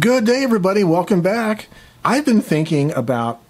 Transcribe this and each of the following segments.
Good day, everybody. Welcome back. I've been thinking about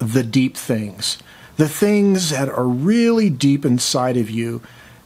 the deep things, the things that are really deep inside of you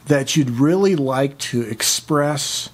that you'd really like to express.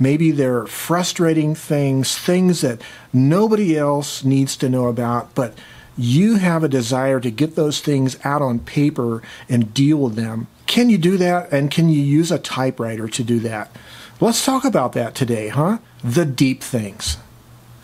Maybe they're frustrating things, things that nobody else needs to know about, but you have a desire to get those things out on paper and deal with them. Can you do that? And can you use a typewriter to do that? Let's talk about that today, huh? The deep things.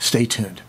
Stay tuned.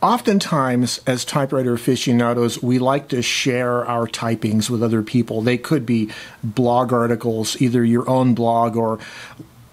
Oftentimes, as typewriter aficionados, we like to share our typings with other people. They could be blog articles, either your own blog or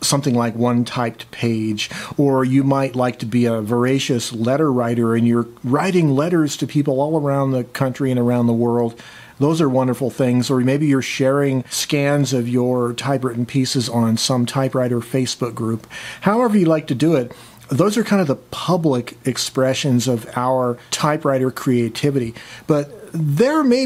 something like one typed page, or you might like to be a voracious letter writer and you're writing letters to people all around the country and around the world. Those are wonderful things. Or maybe you're sharing scans of your typewritten pieces on some typewriter Facebook group. However, you like to do it, those are kind of the public expressions of our typewriter creativity. But there may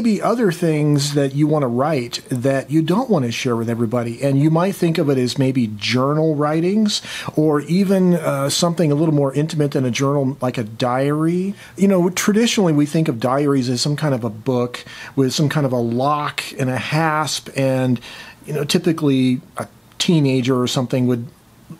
be other things that you want to write that you don't want to share with everybody. And you might think of it as maybe journal writings or even uh, something a little more intimate than a journal, like a diary. You know, traditionally we think of diaries as some kind of a book with some kind of a lock and a hasp. And, you know, typically a teenager or something would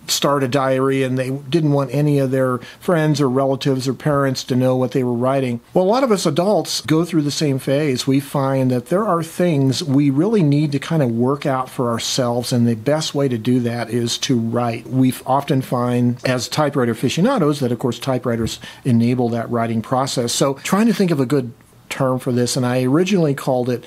start a diary and they didn't want any of their friends or relatives or parents to know what they were writing. Well, a lot of us adults go through the same phase. We find that there are things we really need to kind of work out for ourselves, and the best way to do that is to write. We often find, as typewriter aficionados, that of course typewriters enable that writing process. So, trying to think of a good term for this, and I originally called it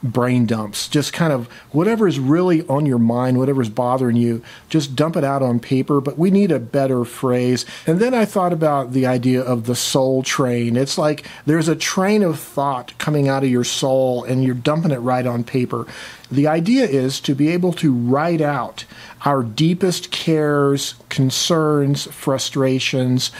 brain dumps. Just kind of whatever is really on your mind, whatever is bothering you, just dump it out on paper. But we need a better phrase. And then I thought about the idea of the soul train. It's like there's a train of thought coming out of your soul, and you're dumping it right on paper. The idea is to be able to write out our deepest cares, concerns, frustrations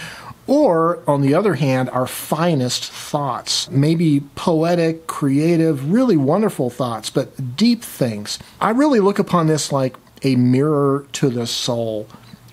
or, on the other hand, our finest thoughts. Maybe poetic, creative, really wonderful thoughts, but deep things. I really look upon this like a mirror to the soul,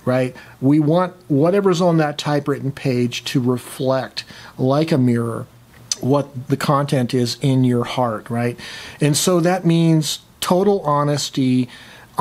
right? We want whatever's on that typewritten page to reflect like a mirror what the content is in your heart, right? And so that means total honesty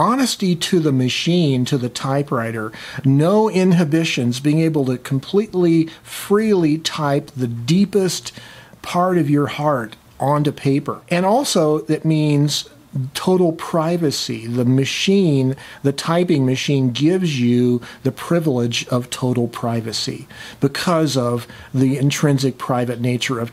honesty to the machine, to the typewriter, no inhibitions, being able to completely freely type the deepest part of your heart onto paper. And also, that means total privacy. The machine, the typing machine, gives you the privilege of total privacy because of the intrinsic private nature of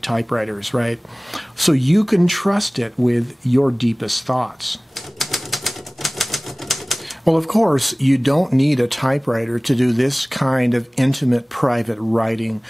typewriters, right? So you can trust it with your deepest thoughts. Well, of course, you don't need a typewriter to do this kind of intimate private writing.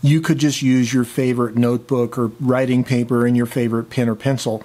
You could just use your favorite notebook or writing paper and your favorite pen or pencil.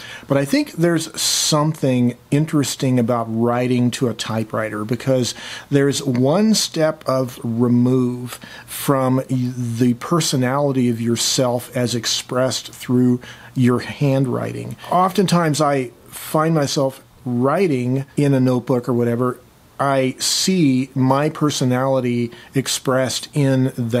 But I think there's something interesting about writing to a typewriter because there's one step of remove from the personality of yourself as expressed through your handwriting. Oftentimes, I find myself writing in a notebook or whatever, I see my personality expressed in the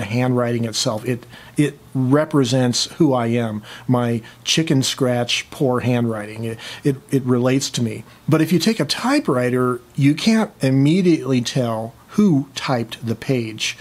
handwriting itself. It it represents who I am. My chicken scratch poor handwriting. It, it it relates to me. But if you take a typewriter, you can't immediately tell who typed the page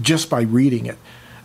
just by reading it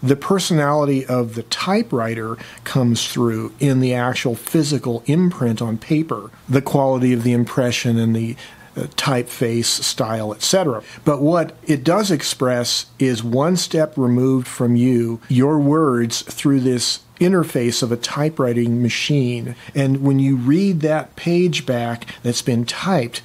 the personality of the typewriter comes through in the actual physical imprint on paper, the quality of the impression and the uh, typeface style, etc. But what it does express is one step removed from you, your words through this interface of a typewriting machine. And when you read that page back that's been typed,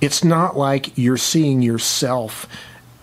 it's not like you're seeing yourself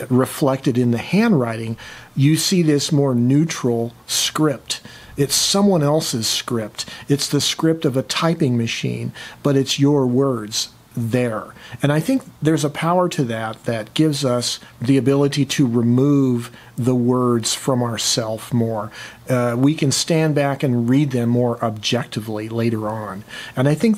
reflected in the handwriting, you see this more neutral script. It's someone else's script. It's the script of a typing machine, but it's your words there. And I think there's a power to that that gives us the ability to remove the words from ourself more. Uh, we can stand back and read them more objectively later on. And I think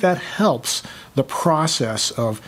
that helps the process of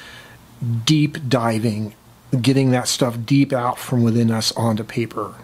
deep diving getting that stuff deep out from within us onto paper.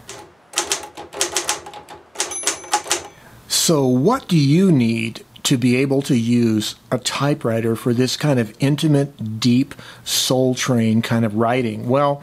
So, what do you need to be able to use a typewriter for this kind of intimate, deep, soul train kind of writing? Well,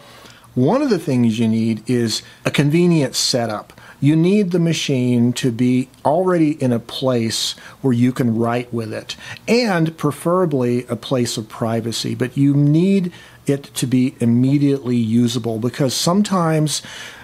one of the things you need is a convenient setup. You need the machine to be already in a place where you can write with it, and preferably a place of privacy. But you need it to be immediately usable because sometimes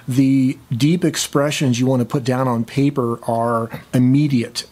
the deep expressions you want to put down on paper are immediate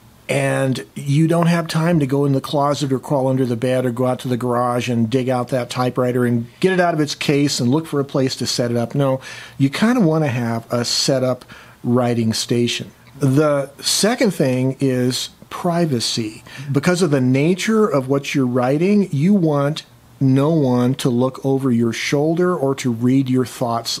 and you don't have time to go in the closet or crawl under the bed or go out to the garage and dig out that typewriter and get it out of its case and look for a place to set it up. No, you kind of want to have a set up writing station. The second thing is privacy. Because of the nature of what you're writing, you want no one to look over your shoulder or to read your thoughts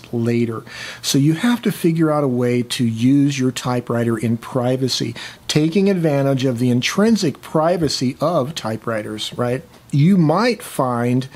later. So you have to figure out a way to use your typewriter in privacy, taking advantage of the intrinsic privacy of typewriters, right? You might find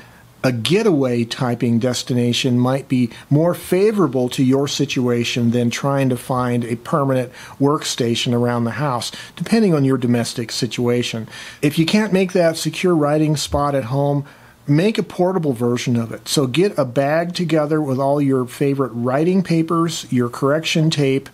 a getaway typing destination might be more favorable to your situation than trying to find a permanent workstation around the house, depending on your domestic situation. If you can't make that secure writing spot at home, make a portable version of it. So get a bag together with all your favorite writing papers, your correction tape,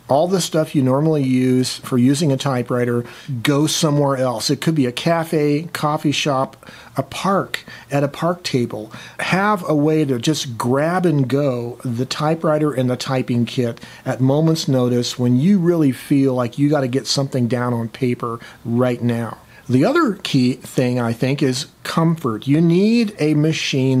all the stuff you normally use for using a typewriter, go somewhere else. It could be a cafe, coffee shop, a park, at a park table. Have a way to just grab and go the typewriter and the typing kit at moment's notice when you really feel like you got to get something down on paper right now. The other key thing, I think, is comfort. You need a machine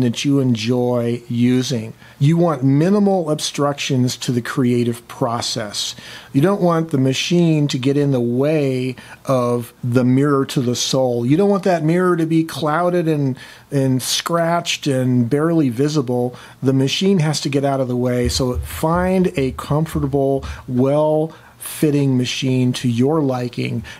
that you enjoy using. You want minimal obstructions to the creative process. You don't want the machine to get in the way of the mirror to the soul. You don't want that mirror to be clouded and, and scratched and barely visible. The machine has to get out of the way. So find a comfortable, well fitting machine to your liking,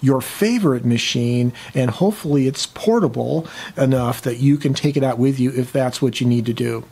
your favorite machine, and hopefully it's portable enough that you can take it out with you if that's what you need to do.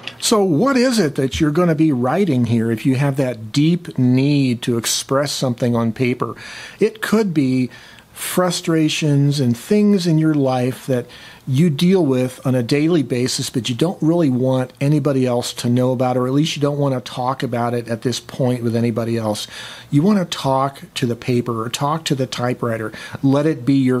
So, what is it that you're going to be writing here if you have that deep need to express something on paper? It could be frustrations and things in your life that you deal with on a daily basis, but you don't really want anybody else to know about, or at least you don't want to talk about it at this point with anybody else. You want to talk to the paper or talk to the typewriter. Let it be your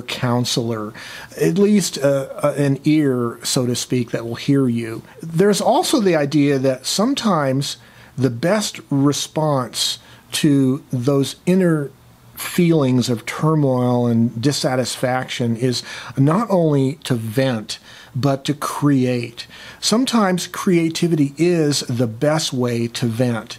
counselor, at least uh, uh, an ear, so to speak, that will hear you. There's also the idea that sometimes the best response to those inner feelings of turmoil and dissatisfaction is not only to vent, but to create. Sometimes creativity is the best way to vent.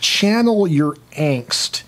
Channel your angst.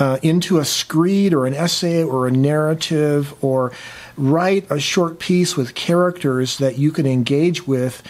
Uh, into a screed or an essay or a narrative, or write a short piece with characters that you can engage with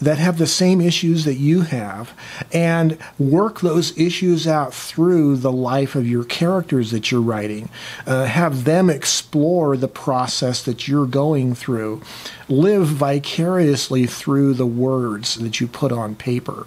that have the same issues that you have and work those issues out through the life of your characters that you're writing. Uh, have them explore the process that you're going through. Live vicariously through the words that you put on paper.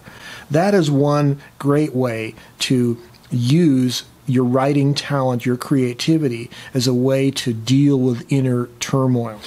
That is one great way to use your writing talent, your creativity, as a way to deal with inner turmoil.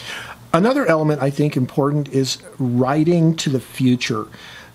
Another element I think important is writing to the future.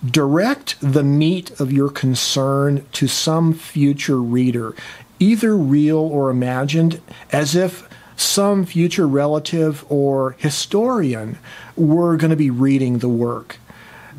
Direct the meat of your concern to some future reader, either real or imagined, as if some future relative or historian were going to be reading the work.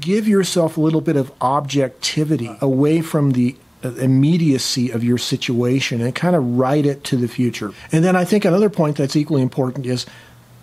Give yourself a little bit of objectivity away from the uh, immediacy of your situation and kind of write it to the future. And then I think another point that's equally important is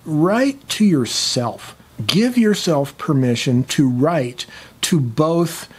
write to yourself. Give yourself permission to write to both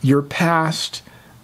your past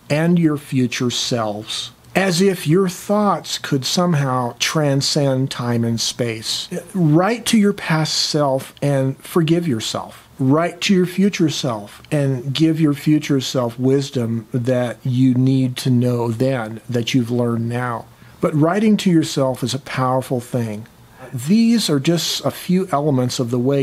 and your future selves as if your thoughts could somehow transcend time and space. Write to your past self and forgive yourself. Write to your future self and give your future self wisdom that you need to know then that you've learned now. But writing to yourself is a powerful thing these are just a few elements of the way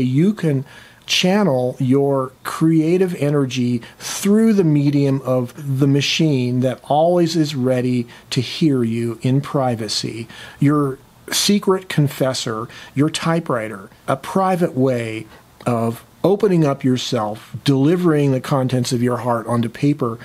you can channel your creative energy through the medium of the machine that always is ready to hear you in privacy. Your secret confessor, your typewriter, a private way of opening up yourself, delivering the contents of your heart onto paper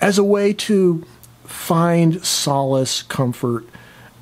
as a way to find solace, comfort,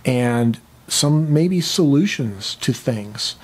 and some maybe solutions to things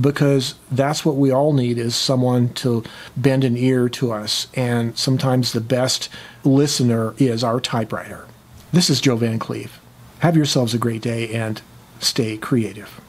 because that's what we all need is someone to bend an ear to us. And sometimes the best listener is our typewriter. This is Joe Van Cleave. Have yourselves a great day and stay creative.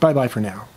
Bye bye for now